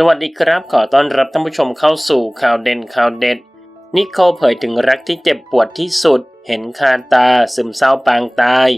สวัสดีครับ ขอต้อนรับท่านผู้ชมเข้าสู่ข่าวเด่นข่าวเด็ด นิโคลเผยถึงรักที่เจ็บปวดที่สุด เห็นคาตาซึมเศร้าปางตาย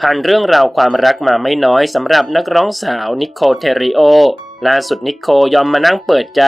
ผ่านเรื่องราวความรักมาไม่น้อยสำหรับนักร้องสาวนิโคลเทริโอ ล่าสุดนิโคลยอมมานั่งเปิดใจ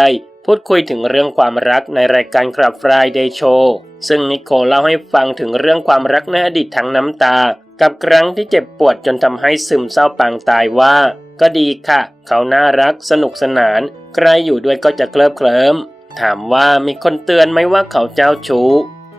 พูดคุยถึงเรื่องความรักในรายการคลับ Friday Show ซึ่งนิโคลเล่าให้ฟังถึงเรื่องความรักในอดีตทั้งน้ำตา กับครั้งที่เจ็บปวดจนทำให้ซึมเศร้าปางตายว่า ก็ดีค่ะ เขาน่ารักสนุกสนาน ใครอยู่ด้วยก็จะเคลิบเคลิ้ม ถามว่ามีคนเตือนไหมว่าเขาเจ้าชู้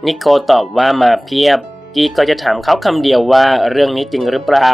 นิโคตอบว่ามาเพียบ กีก็จะถามเขาคำเดียวว่าเรื่องนี้จริงหรือเปล่า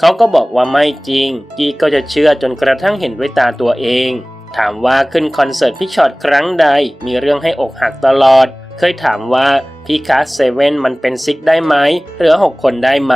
เขาก็บอกว่าไม่จริง กีก็จะเชื่อจนกระทั่งเห็นด้วยตาตัวเอง ถามว่าขึ้นคอนเสิร์ตพี่ช็อตครั้งใด มีเรื่องให้อกหักตลอด เคยถามว่าพี่คัสเซเว่นมันเป็นซิกได้ไหมเหลือหกคนได้ไหม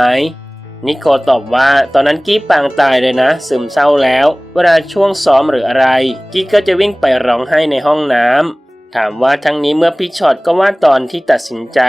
นิโคลตอบว่าตอนนั้นกี้ปางตายเลยนะ ซึมเศร้าแล้ว เวลาช่วงซ้อมหรืออะไร กี้ก็จะวิ่งไปร้องไห้ในห้องน้ำถามว่าทั้งนี้เมื่อพี่ช็อตก็ว่าตอนที่ตัดสินใจ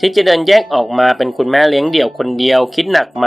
ที่จะเดินแยกออกมาเป็นคุณแม่เลี้ยงเดี่ยวคนเดียวคิดหนักไหม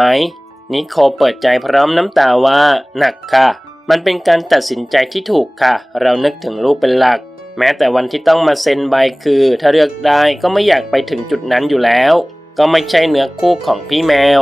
นิโคลเปิดใจพร้อมน้ำตาว่า หนักค่ะ มันเป็นการตัดสินใจที่ถูกค่ะ เรานึกถึงลูกเป็นหลัก แม้แต่วันที่ต้องมาเซ็นใบคือ ถ้าเลือกได้ก็ไม่อยากไปถึงจุดนั้นอยู่แล้ว ก็ไม่ใช่เนื้อคู่ของพี่แมว